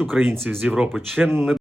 українців з Європи чи не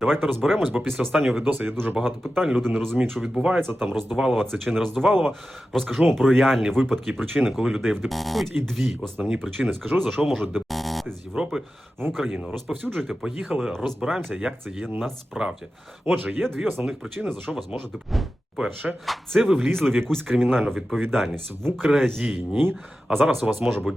Давайте розберемось, бо після останнього відосу є дуже багато питань. Люди не розуміють, що відбувається, там роздувалова це чи не роздувалова. Розкажу вам про реальні випадки і причини, коли людей вдепортують. І дві основні причини скажу, за що можуть депортувати з Європи в Україну. Розповсюджуйте, поїхали, розбираємося, як це є насправді. Отже, є дві основних причини, за що вас можуть депортувати. Перше, це ви влізли в якусь кримінальну відповідальність в Україні. А зараз у вас може бути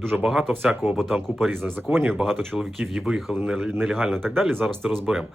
дуже багато всякого, бо там купа різних законів, багато чоловіків і виїхали нелегально і так далі. Зараз це розберемо.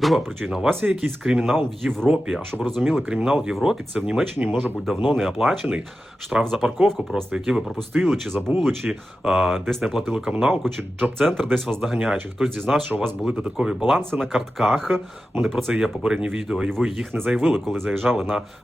Друга причина: у вас є якийсь кримінал в Європі. А щоб ви розуміли, кримінал в Європі це в Німеччині може бути давно не оплачений штраф за парковку, просто який ви пропустили, чи забули, чи а, десь не платили комуналку, чи джоб-центр десь вас доганяє, чи хтось дізнався, що у вас були додаткові баланси на картках. Мене про це є попереднє відео, і ви їх не заявили, коли заїжджали на